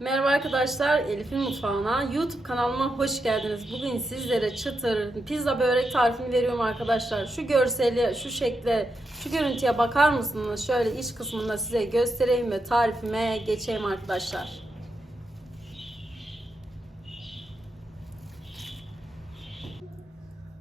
Merhaba arkadaşlar, Elif'in mutfağına YouTube kanalıma hoş geldiniz. Bugün sizlere çıtır pizza börek tarifini veriyorum arkadaşlar. Şu görseli, şu şekle, şu görüntüye bakar mısınız? Şöyle iç kısmında size göstereyim ve tarifime geçeyim arkadaşlar.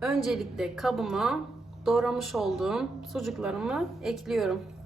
Öncelikle kabıma doğramış olduğum sucuklarımı ekliyorum.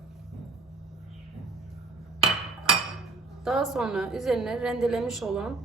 Daha sonra üzerine rendelemiş olan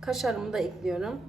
kaşarımı da ekliyorum.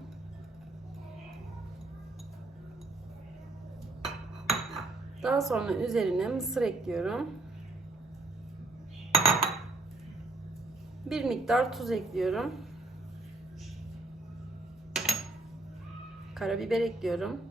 Daha sonra üzerine mısır ekliyorum. Bir miktar tuz ekliyorum. Karabiber ekliyorum.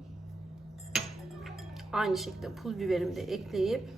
Aynı şekilde pul biberimi de ekleyip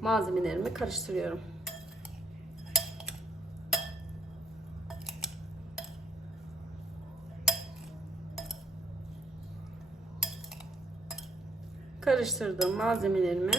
malzemelerimi karıştırıyorum. Karıştırdığım malzemelerimi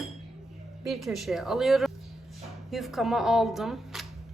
bir köşeye alıyorum. Yufkamı aldım.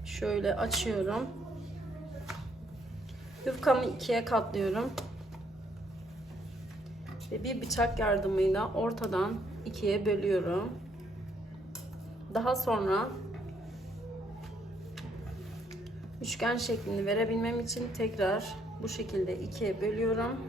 Şöyle açıyorum. Yufkamı ikiye katlıyorum. Ve bir bıçak yardımıyla ortadan ikiye bölüyorum. Daha sonra üçgen şeklini verebilmem için tekrar bu şekilde ikiye bölüyorum.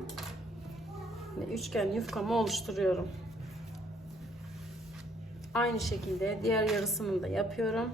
Ve üçgen yufkamı oluşturuyorum. Aynı şekilde diğer yarısını da yapıyorum.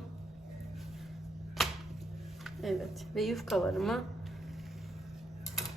Evet ve yufkalarımı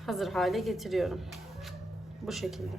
hazır hale getiriyorum. Bu şekilde.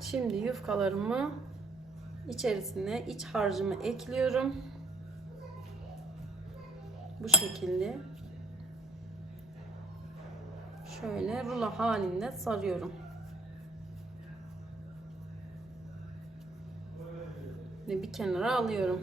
Şimdi yufkalarımı içerisine iç harcımı ekliyorum. Bu şekilde. Şöyle rulo halinde sarıyorum. Ve bir kenara alıyorum.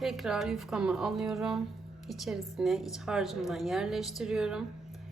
Tekrar yufkamı alıyorum. İçerisine iç harcımdan yerleştiriyorum.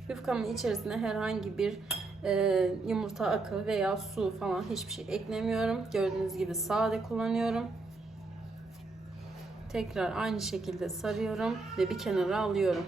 Yufkamın içerisine herhangi bir e, yumurta akı veya su falan hiçbir şey eklemiyorum. Gördüğünüz gibi sade kullanıyorum. Tekrar aynı şekilde sarıyorum ve bir kenara alıyorum.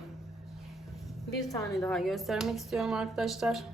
Bir tane daha göstermek istiyorum arkadaşlar.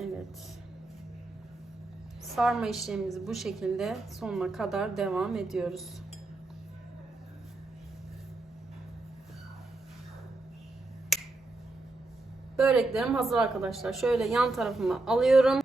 Evet. Sarma işlemimizi bu şekilde sonuna kadar devam ediyoruz. Böreklerim hazır arkadaşlar. Şöyle yan tarafıma alıyorum.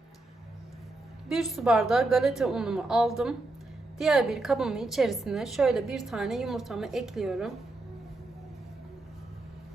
Bir su bardağı galeta unumu aldım. Diğer bir kabımın içerisine şöyle bir tane yumurtamı ekliyorum.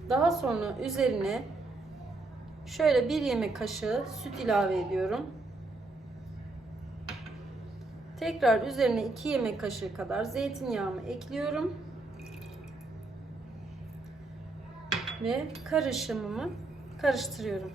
Daha sonra üzerine Şöyle bir yemek kaşığı süt ilave ediyorum. Tekrar üzerine 2 yemek kaşığı kadar zeytinyağımı ekliyorum. Ve karışımımı karıştırıyorum.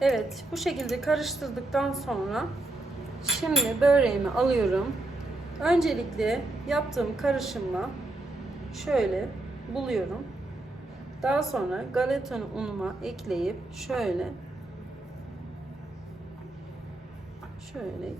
Evet bu şekilde karıştırdıktan sonra şimdi böreğimi alıyorum. Öncelikle yaptığım karışımla şöyle buluyorum. Daha sonra galeta unuma ekleyip şöyle şöyle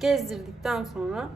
gezdirdikten sonra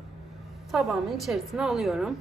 tabağımın içerisine alıyorum.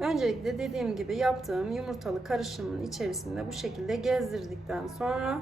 Öncelikle dediğim gibi yaptığım yumurtalı karışımın içerisinde bu şekilde gezdirdikten sonra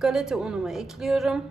galeta unumu ekliyorum.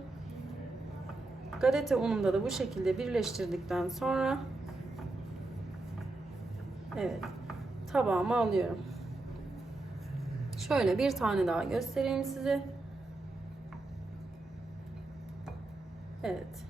Galeta unumda da bu şekilde birleştirdikten sonra evet tabağıma alıyorum. Şöyle bir tane daha göstereyim size. Evet.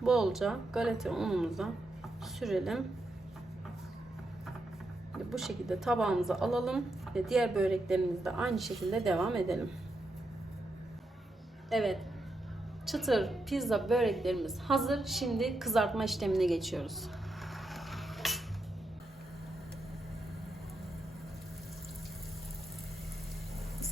Bolca galeta unumuza sürelim. Bu şekilde tabağımıza alalım ve diğer böreklerimizde aynı şekilde devam edelim. Evet. Çıtır pizza böreklerimiz hazır. Şimdi kızartma işlemine geçiyoruz.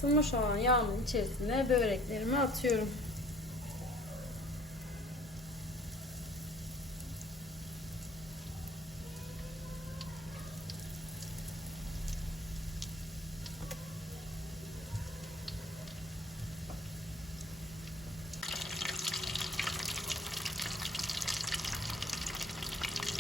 ısınmış olan yağımın içerisine böreklerimi atıyorum.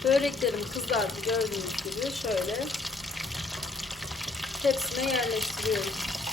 Böreklerim kızardı gördüğünüz gibi şöyle tepsime yerleştiriyoruz.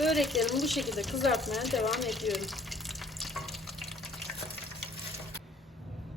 Böreklerimi bu şekilde kızartmaya devam ediyorum.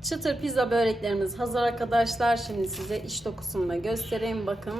Çıtır pizza böreklerimiz hazır arkadaşlar. Şimdi size iç dokusunu da göstereyim. Bakın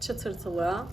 çıtırtılığa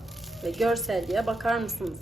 ve görselliğe bakar mısınız?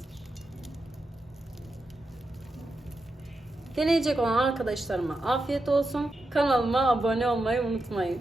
Deneyecek olan arkadaşlarıma afiyet olsun. Kanalıma abone olmayı unutmayın.